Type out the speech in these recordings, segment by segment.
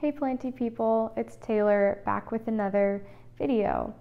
Hey planty people, it's Taylor back with another video.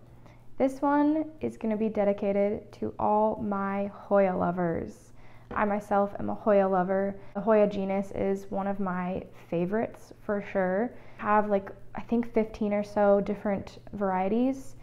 This one is going to be dedicated to all my Hoya lovers. I myself am a Hoya lover. The Hoya genus is one of my favorites for sure. I have like I think 15 or so different varieties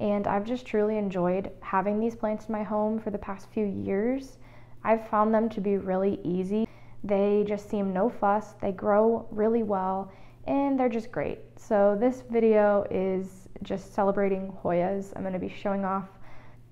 and I've just truly enjoyed having these plants in my home for the past few years. I've found them to be really easy. They just seem no fuss, they grow really well, and they're just great. So this video is just celebrating Hoyas. I'm going to be showing off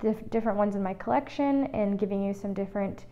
dif- different ones in my collection and giving you some different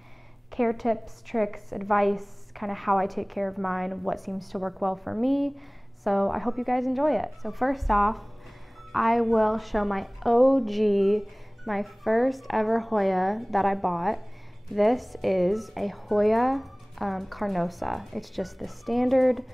care tips, tricks, advice, kind of how I take care of mine, what seems to work well for me. So I hope you guys enjoy it. So first off, I will show my OG, my first ever Hoya that I bought. This is a Hoya um, Carnosa. It's just the standard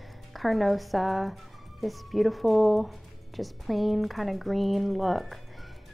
Carnosa, this beautiful, just plain kind of green look.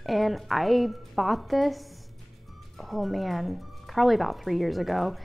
And I bought this, oh man, probably about three years ago.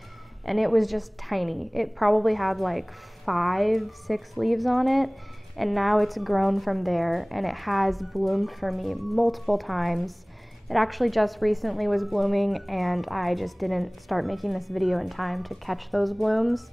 And it was just tiny. It probably had like five, six leaves on it. And now it's grown from there and it has bloomed for me multiple times. It actually just recently was blooming and I just didn't start making this video in time to catch those blooms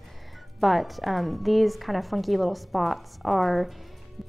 but um, these kind of funky little spots are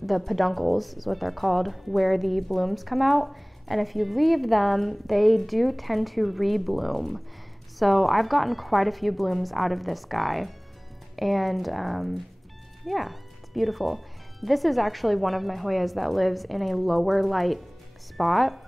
the peduncles is what they're called where the blooms come out. And if you leave them they do tend to rebloom. So i've gotten quite a few blooms out of this guy. And um, yeah it's beautiful. This is actually one of my hoyas that lives in a lower light spot.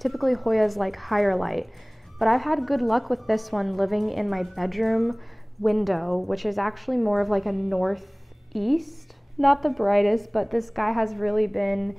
Typically hoyas like higher light. But i've had good luck with this one living in my bedroom window, which is actually more of like a northeast. Not the brightest, but this guy has really been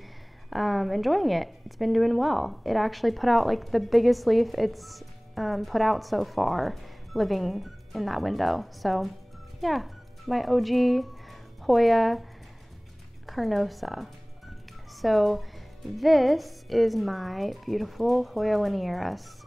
um, enjoying it. It's been doing well. It actually put out like the biggest leaf it's um, put out so far living in that window. So, yeah, my OG Hoya carnosa. So, this is my beautiful Hoya linearis.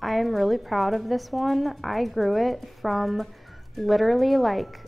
I am really proud of this one. I grew it from literally like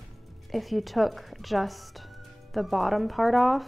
if you took just the bottom part off,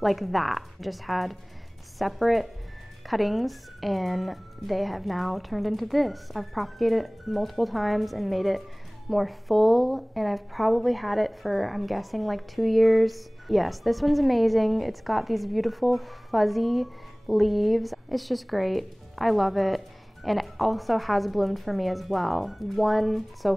like that, just had separate cuttings and they have now turned into this. I've propagated it multiple times and made it more full and I've probably had it for I'm guessing like 2 years. Yes, this one's amazing. It's got these beautiful fuzzy leaves. It's just great. I love it and it also has bloomed for me as well. One so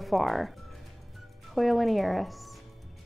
far. Hoya linearis.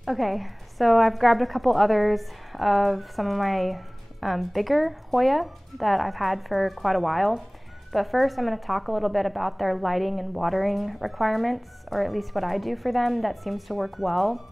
Okay, so I've grabbed a couple others of some of my um, bigger Hoya that I've had for quite a while. But first I'm going to talk a little bit about their lighting and watering requirements, or at least what I do for them that seems to work well.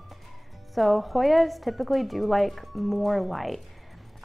So Hoyas typically do like more light.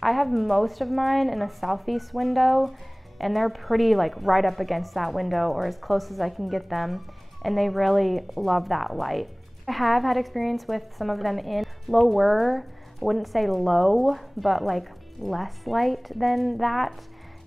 I have most of mine in a southeast window and they're pretty like right up against that window or as close as I can get them and they really love that light. I have had experience with some of them in lower, I wouldn't say low, but like less light than that.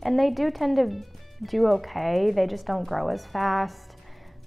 And they do tend to do okay, they just don't grow as fast.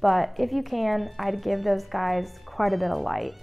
But if you can, I'd give those guys quite a bit of light.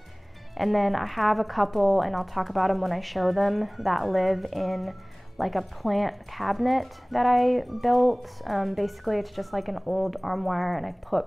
And then I have a couple, and I'll talk about them when I show them, that live in like a plant cabinet that I built. Um, basically, it's just like an old armoire, and I put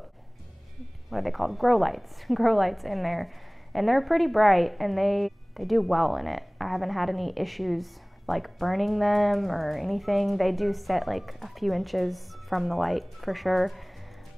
what are they called? Grow lights, grow lights in there. And they're pretty bright and they, they do well in it. I haven't had any issues like burning them or anything. They do set like a few inches from the light for sure,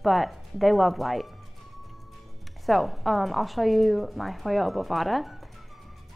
but they love light. So um, I'll show you my Hoya obovata,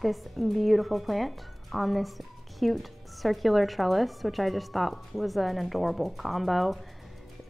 this beautiful plant on this cute circular trellis, which I just thought was an adorable combo.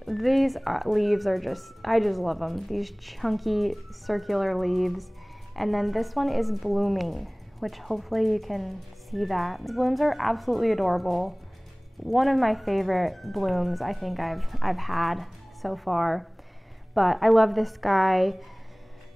These uh, leaves are just, I just love them. These chunky circular leaves. And then this one is blooming, which hopefully you can see that. These blooms are absolutely adorable. One of my favorite blooms I think I've, I've had so far. But I love this guy.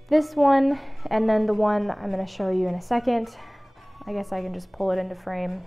This one, and then the one I'm gonna show you in a second. I guess I can just pull it into frame.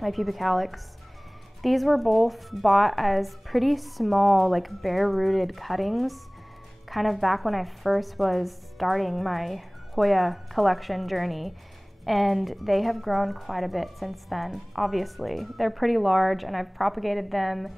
My pubicalyx. These were both bought as pretty small, like bare rooted cuttings, kind of back when I first was starting my Hoya collection journey. and they have grown quite a bit since then, obviously. They're pretty large and I've propagated them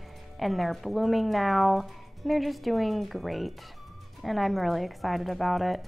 and they're blooming now and they're just doing great. And I'm really excited about it.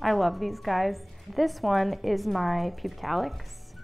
I love these guys. This one is my pubicalyx,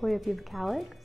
Hoya pubicalyx.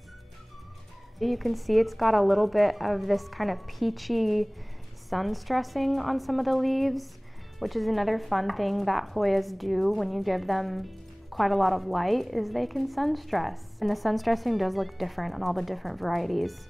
You can see it's got a little bit of this kind of peachy sun stressing on some of the leaves, which is another fun thing that Hoyas do when you give them quite a lot of light is they can sun stress. And the sun stressing does look different on all the different varieties.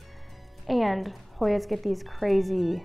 And Hoyas get these crazy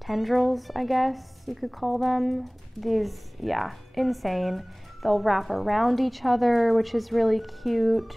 tendrils, I guess you could call them. These, yeah, insane. They'll wrap around each other, which is really cute.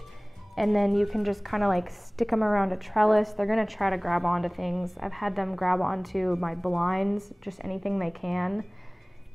And then you can just kind of like stick them around a trellis. They're gonna try to grab onto things. I've had them grab onto my blinds, just anything they can.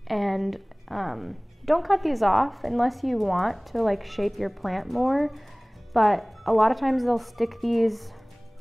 And um, don't cut these off unless you want to like shape your plant more. But a lot of times they'll stick these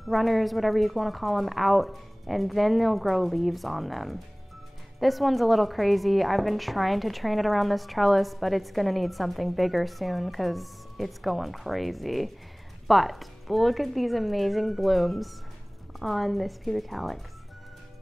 runners, whatever you want to call them, out and then they'll grow leaves on them. This one's a little crazy. I've been trying to train it around this trellis, but it's gonna need something bigger soon because it's going crazy. But look at these amazing blooms on this pubicalyx.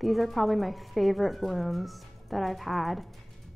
These are probably my favorite blooms that I've had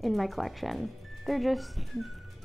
in my collection. They're just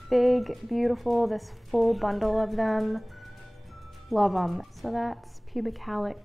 big, beautiful, this full bundle of them. Love them. So that's pubicalyx.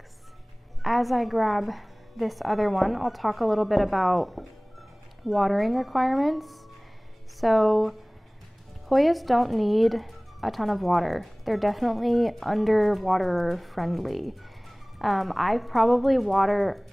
As I grab this other one, I'll talk a little bit about watering requirements. So Hoyas don't need a ton of water. They're definitely underwater friendly. Um, I probably water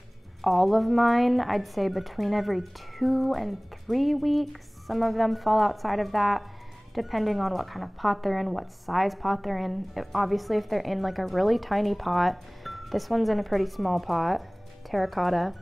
all of mine, I'd say between every two and three weeks. Some of them fall outside of that depending on what kind of pot they're in, what size pot they're in. Obviously, if they're in like a really tiny pot, this one's in a pretty small pot, terracotta,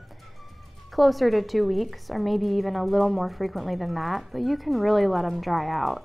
closer to two weeks or maybe even a little more frequently than that, but you can really let them dry out.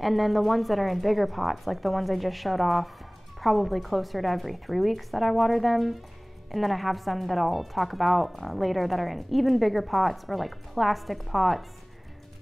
And then the ones that are in bigger pots, like the ones I just showed off, probably closer to every three weeks that I water them. And then I have some that I'll talk about uh, later that are in even bigger pots or like plastic pots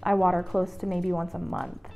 I water close to maybe once a month.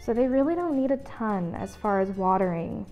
So they really don't need a ton as far as watering.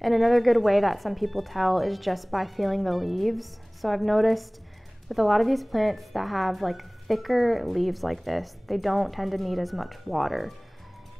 And another good way that some people tell is just by feeling the leaves. So I've noticed with a lot of these plants that have like thicker leaves like this, they don't tend to need as much water.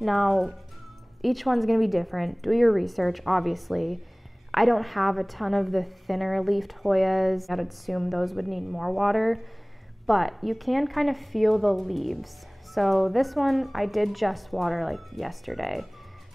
Now, each one's gonna be different. Do your research, obviously. I don't have a ton of the thinner leafed Hoyas. I'd assume those would need more water but you can kind of feel the leaves. So this one I did just water like yesterday.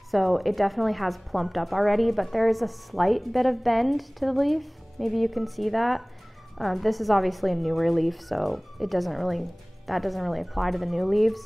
So it definitely has plumped up already, but there is a slight bit of bend to the leaf. Maybe you can see that. Um, this is obviously a newer leaf, so it doesn't really, that doesn't really apply to the new leaves,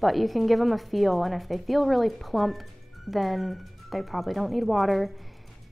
but you can give them a feel, and if they feel really plump, then they probably don't need water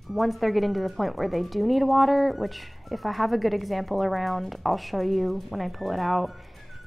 once they're getting to the point where they do need water, which if I have a good example around, I'll show you when I pull it out,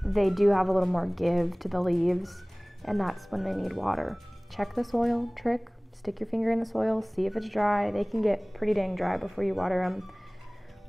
they do have a little more give to the leaves, and that's when they need water. Check the soil trick, stick your finger in the soil, see if it's dry. They can get pretty dang dry before you water them.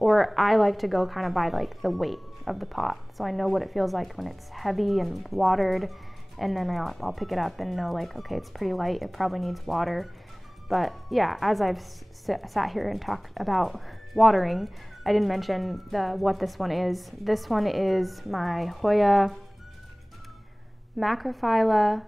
Or I like to go kind of by like the weight of the pot, so I know what it feels like when it's heavy and watered, and then I'll, I'll pick it up and know like, okay, it's pretty light, it probably needs water. But yeah, as I've sat here and talked about watering, I didn't mention the what this one is. This one is my Hoya Macrophylla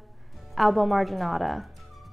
albomarginata,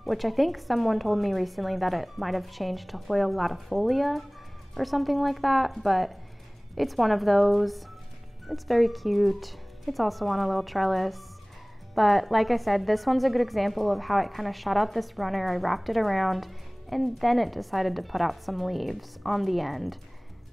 which I think someone told me recently that it might have changed to Hoya latifolia or something like that, but it's one of those. It's very cute. It's also on a little trellis. But like I said, this one's a good example of how it kind of shot out this runner. I wrapped it around and then it decided to put out some leaves on the end.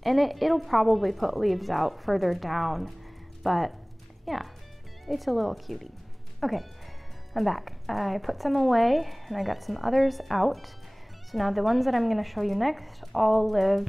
And it, it'll probably put leaves out further down, but yeah, it's a little cutie. Okay, I'm back. I put some away and I got some others out. So now the ones that I'm gonna show you next all live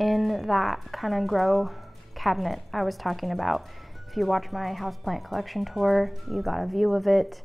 in that kind of grow cabinet I was talking about. If you watch my houseplant collection tour, you got a view of it.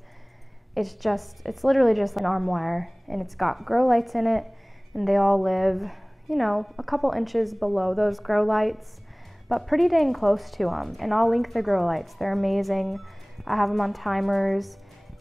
It's just, it's literally just an armoire and it's got grow lights in it and they all live, you know, a couple inches below those grow lights, but pretty dang close to them. And I'll link the grow lights. They're amazing. I have them on timers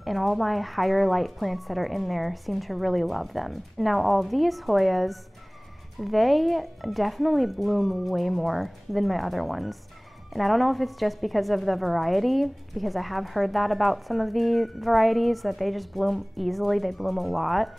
and all my higher light plants that are in there seem to really love them. Now all these Hoyas, they definitely bloom way more than my other ones. And I don't know if it's just because of the variety, because I have heard that about some of the varieties that they just bloom easily, they bloom a lot.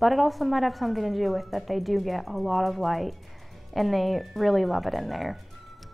But it also might have something to do with that they do get a lot of light and they really love it in there.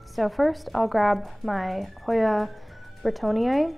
So first I'll grab my Hoya Bretonniae.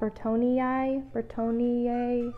Bretonniae, Bretonniae.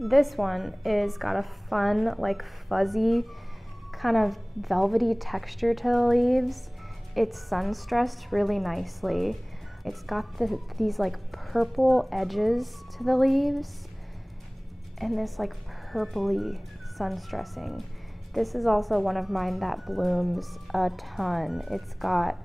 This one is got a fun, like fuzzy, kind of velvety texture to the leaves. It's sun stressed really nicely. It's got the, these like purple edges to the leaves and this like purpley sun stressing. This is also one of mine that blooms a ton. It's got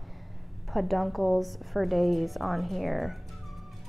peduncles for days on here.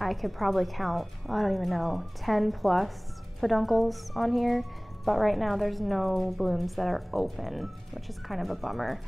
I could probably count, I don't even know, 10 plus peduncles on here, but right now there's no blooms that are open, which is kind of a bummer.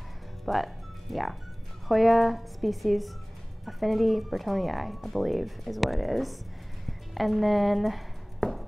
But yeah, Hoya species Affinity Bretonniae, I believe is what it is. And then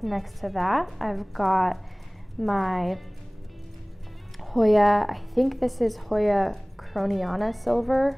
next to that, I've got my Hoya, I think this is Hoya Krohniana Silver.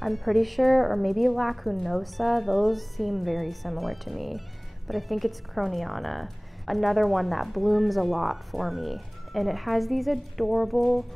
I'm pretty sure, or maybe Lacunosa. Those seem very similar to me, but I think it's Krohniana. Another one that blooms a lot for me, and it has these adorable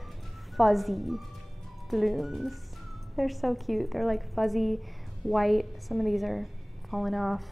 fuzzy blooms. They're so cute. They're like fuzzy white. Some of these are falling off.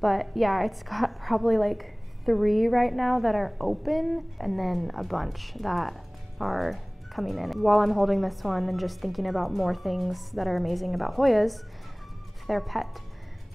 But yeah, it's got probably like three right now that are open and then a bunch that are coming in. While I'm holding this one and just thinking about more things that are amazing about Hoyas, they're pet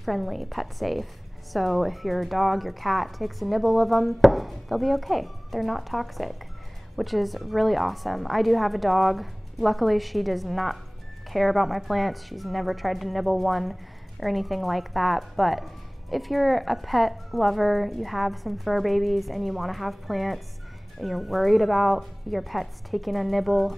friendly, pet safe. So if your dog, your cat takes a nibble of them, they'll be okay. They're not toxic, which is really awesome. I do have a dog. Luckily, she does not care about my plants. She's never tried to nibble one or anything like that, but if you're a pet lover, you have some fur babies and you want to have plants and you're worried about your pets taking a nibble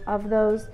of those,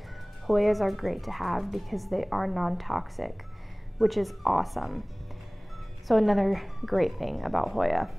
Hoyas are great to have because they are non toxic, which is awesome. So, another great thing about Hoya.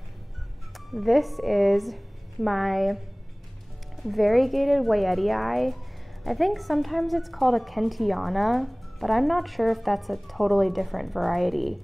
This is my variegated Wayetii. I think sometimes it's called a Kentiana, but I'm not sure if that's a totally different variety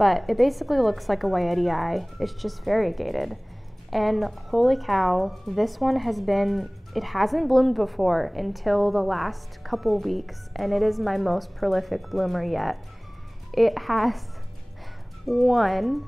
but it basically looks like a Wayetii. It's just variegated. And holy cow, this one has been, it hasn't bloomed before until the last couple weeks, and it is my most prolific bloomer yet. It has one,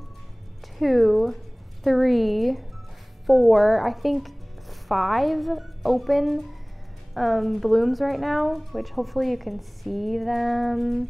two, three, four, I think five open um, blooms right now, which hopefully you can see them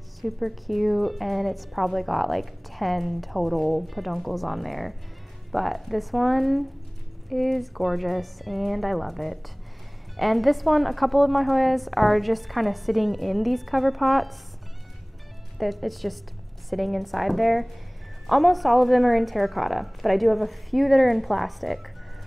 super cute and it's probably got like 10 total peduncles on there. But this one is gorgeous and I love it. And this one, a couple of my Hoyas are just kind of sitting in these cover pots. That it's just sitting inside there. Almost all of them are in terracotta, but I do have a few that are in plastic.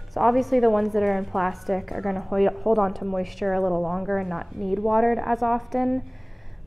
So obviously the ones that are in plastic are gonna hold on to moisture a little longer and not need watered as often.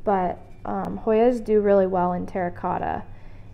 But um, Hoyas do really well in terracotta.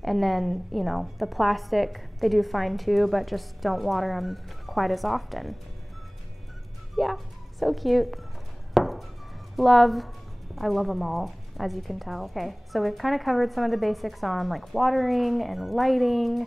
And then, you know, the plastic, they do fine too, but just don't water them quite as often. Yeah, so cute. Love, I love them all, as you can tell. Okay, so we've kind of covered some of the basics on like watering and lighting.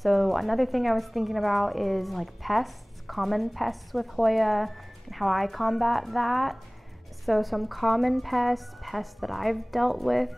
So another thing I was thinking about is like pests, common pests with Hoya, and how I combat that. So some common pests, pests that I've dealt with,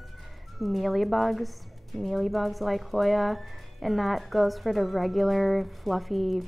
mealybugs, mealybugs like Hoya, and that goes for the regular fluffy,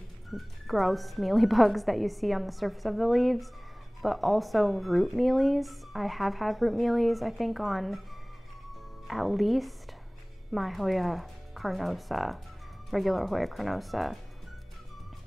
gross mealybugs that you see on the surface of the leaves, but also root mealies. I have had root mealies, I think, on at least my Hoya carnosa, regular Hoya carnosa.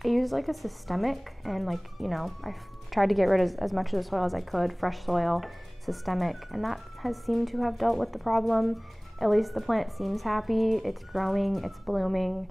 I use like a systemic and like, you know, I tried to get rid of as much of the soil as I could, fresh soil, systemic, and that has seemed to have dealt with the problem. At least the plant seems happy, it's growing, it's blooming,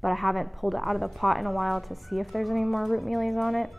but I haven't pulled it out of the pot in a while to see if there's any more root mealies on it.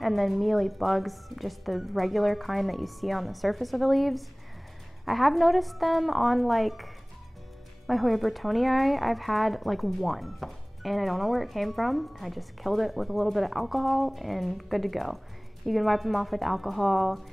And then mealy bugs, just the regular kind that you see on the surface of the leaves. I have noticed them on like My Hoya bretonii, I've had like one, and I don't know where it came from. I just killed it with a little bit of alcohol and good to go. You can wipe them off with alcohol.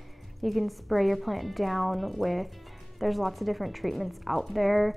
You can spray your plant down with, there's lots of different treatments out there.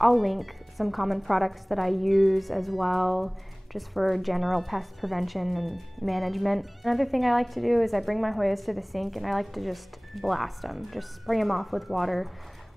I'll link some common products that I use as well, just for general pest prevention and management. Another thing I like to do is I bring my Hoyas to the sink and I like to just blast them, just spray them off with water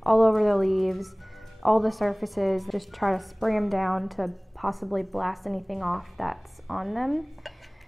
all over the leaves, all the surfaces, just try to spray them down to possibly blast anything off that's on them.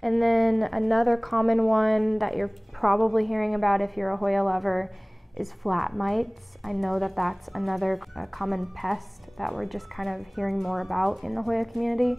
And then another common one that you're probably hearing about if you're a Hoya lover is flat mites. I know that that's another uh, common pest that we're just kind of hearing more about in the Hoya community.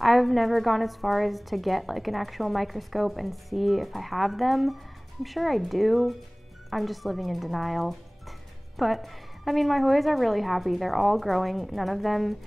I've never gone as far as to get like an actual microscope and see if I have them. I'm sure I do. I'm just living in denial. but I mean, my Hoyas are really happy. They're all growing. None of them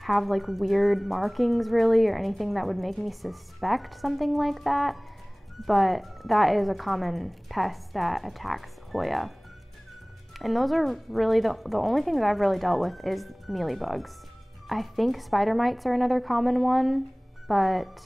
have like weird markings really or anything that would make me suspect something like that. But that is a common pest that attacks Hoya. And those are really the, the only things I've really dealt with is mealybugs. I think spider mites are another common one, but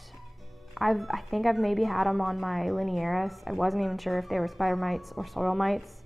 I've, I think I've maybe had them on my linearis. I wasn't even sure if they were spider mites or soil mites.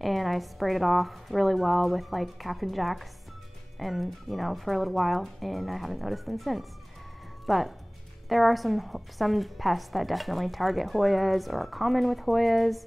And I sprayed it off really well with like Captain Jack's and, you know, for a little while and I haven't noticed them since. But there are some, some pests that definitely target Hoyas or are common with Hoyas.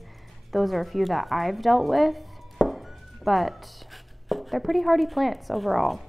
Those are a few that I've dealt with but they're pretty hardy plants overall.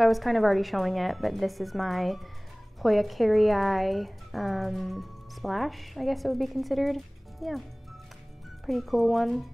So I was kind of already showing it, but this is my Hoya kerrii um, splash, I guess it would be considered. Yeah, pretty cool one.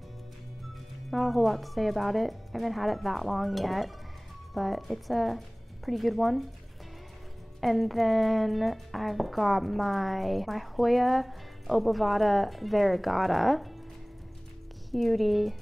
Not a whole lot to say about it. I haven't had it that long yet, but it's a pretty good one. And then I've got my, my Hoya obovata variegata. Cutie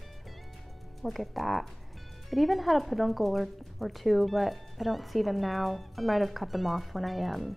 Look at that. It even had a peduncle or, or two, but I don't see them now. I might have cut them off when I um,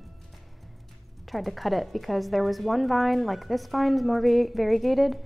tried to cut it because there was one vine, like this vine's more variegated.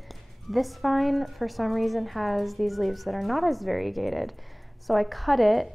This vine, for some reason, has these leaves that are not as variegated. So I cut it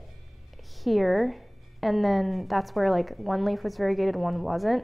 here, and then that's where like one leaf was variegated, one wasn't.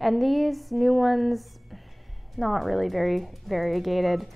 And these new ones, not really very variegated.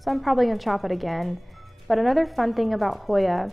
So I'm probably gonna chop it again. But another fun thing about Hoya,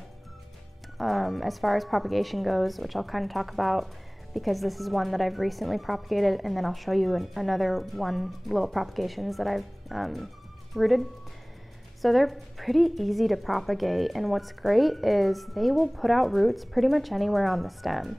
um, as far as propagation goes, which I'll kind of talk about because this is one that I've recently propagated, and then I'll show you an, another one little propagations that I've um, rooted. So they're pretty easy to propagate, and what's great is they will put out roots pretty much anywhere on the stem.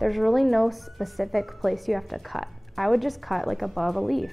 There's really no specific place you have to cut. I would just cut like above a leaf.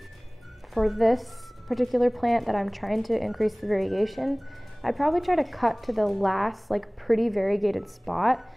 For this particular plant that I'm trying to increase the variegation, I'd probably try to cut to the last like pretty variegated spot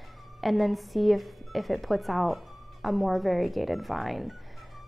and then see if, if it puts out a more variegated vine.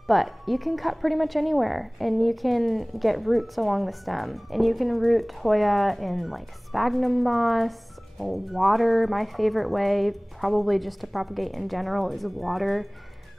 But you can cut pretty much anywhere and you can get roots along the stem. And you can root Hoya in like sphagnum moss or water. My favorite way, probably just to propagate in general, is water.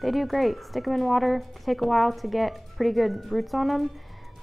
They do great. Stick them in water. Take a while to get pretty good roots on them,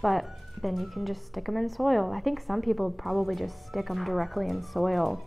but then you can just stick them in soil. I think some people probably just stick them directly in soil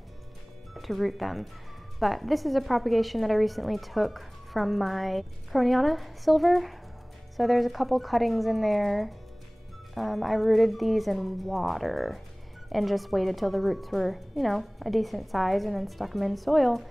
to root them. But this is a propagation that I recently took from my Krohniana silver. So there's a couple cuttings in there. Um, I rooted these in water and just waited till the roots were, you know, a decent size and then stuck them in soil.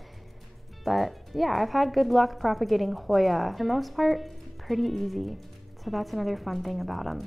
But yeah, I've had good luck propagating Hoya. For the most part, pretty easy. So that's another fun thing about them.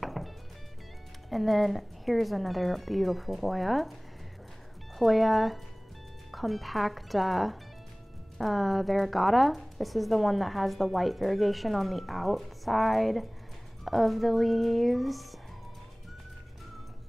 And then here's another beautiful Hoya. Hoya compacta uh, variegata. This is the one that has the white variegation on the outside of the leaves.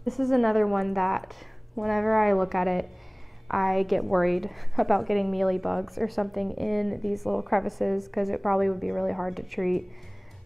This is another one that whenever I look at it, I get worried about getting mealy bugs or something in these little crevices because it probably would be really hard to treat.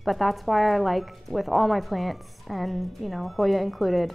But that's why I like with all my plants and you know Hoya included,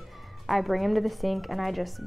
I bring them to the sink and I just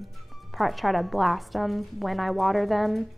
try to blast them when I water them.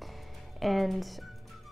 And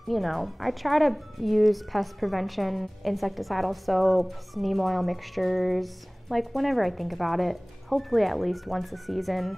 you know, I try to use pest prevention, insecticidal soaps, neem oil mixtures, like whenever I think about it. Hopefully at least once a season.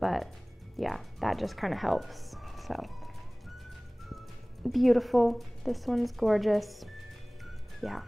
But yeah, that just kind of helps. So beautiful. This one's gorgeous. Yeah.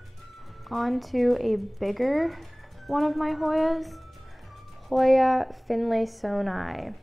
On to a bigger one of my Hoyas. Hoya finlaysonii.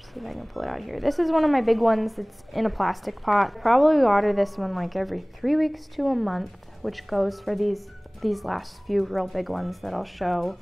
See if I can pull it out here. This is one of my big ones It's in a plastic pot. Probably water this one like every three weeks to a month, which goes for these these last few real big ones that I'll show.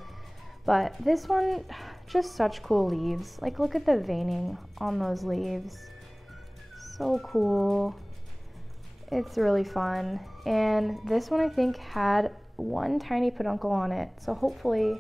But this one, just such cool leaves. Like look at the veining on those leaves. So cool. It's really fun. And this one I think had one tiny peduncle on it. So hopefully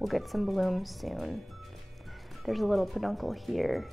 we'll get some blooms soon. There's a little peduncle here.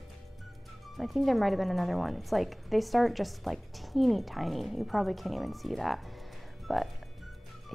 I think there might have been another one. It's like they start just like teeny tiny. You probably can't even see that. But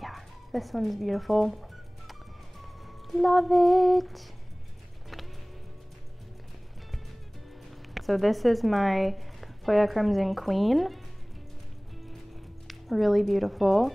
yeah, this one's beautiful. Love it. So this is my Hoya Crimson Queen. Really beautiful.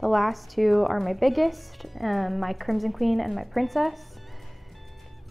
The last two are my biggest, um, my Crimson Queen and my Princess.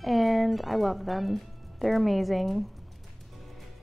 And I love them. They're amazing.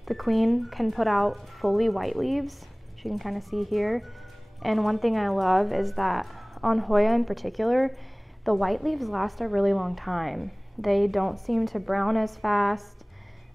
The Queen can put out fully white leaves, as you can kind of see here. And one thing I love is that on Hoya in particular, the white leaves last a really long time. They don't seem to brown as fast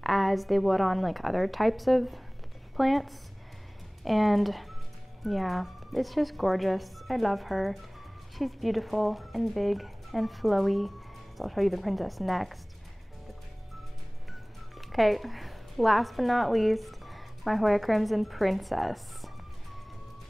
as they would on like other types of plants. And yeah, it's just gorgeous. I love her. She's beautiful and big and flowy. So I'll show you the princess next. Okay, last but not least, my Hoya Crimson Princess.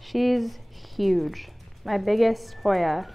She's huge. My biggest Hoya,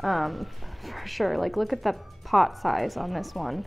um, for sure. Like look at the pot size on this one.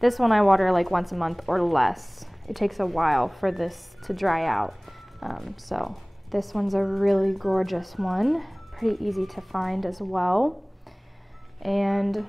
This one I water like once a month or less. It takes a while for this to dry out. Um, so this one's a really gorgeous one. Pretty easy to find as well. And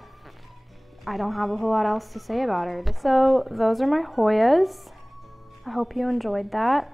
I don't have a whole lot else to say about her. So those are my Hoyas. I hope you enjoyed that.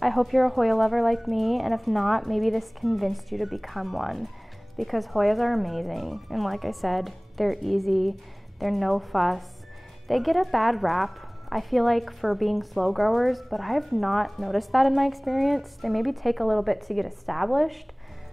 I hope you're a Hoya lover like me, and if not, maybe this convinced you to become one because Hoyas are amazing. And like I said, they're easy, they're no fuss, they get a bad rap, I feel like, for being slow growers, but I've not noticed that in my experience. They maybe take a little bit to get established,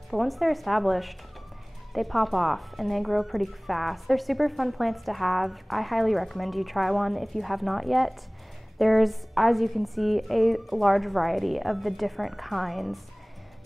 but once they're established, they pop off and they grow pretty fast. They're super fun plants to have. I highly recommend you try one if you have not yet. There's, as you can see, a large variety of the different kinds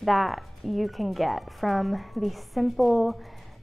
that you can get from the simple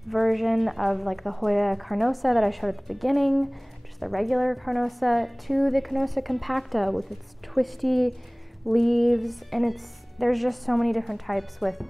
version of like the Hoya carnosa that I showed at the beginning, the regular carnosa, to the carnosa compacta with its twisty leaves. And it's there's just so many different types with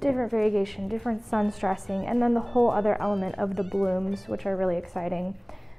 different variegation, different sun stressing, and then the whole other element of the blooms, which are really exciting.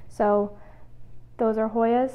So those are Hoyas.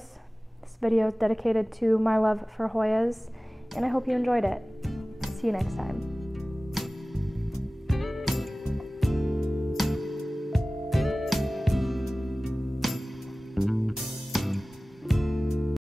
This video is dedicated to my love for Hoyas, and I hope you enjoyed it. See you next time.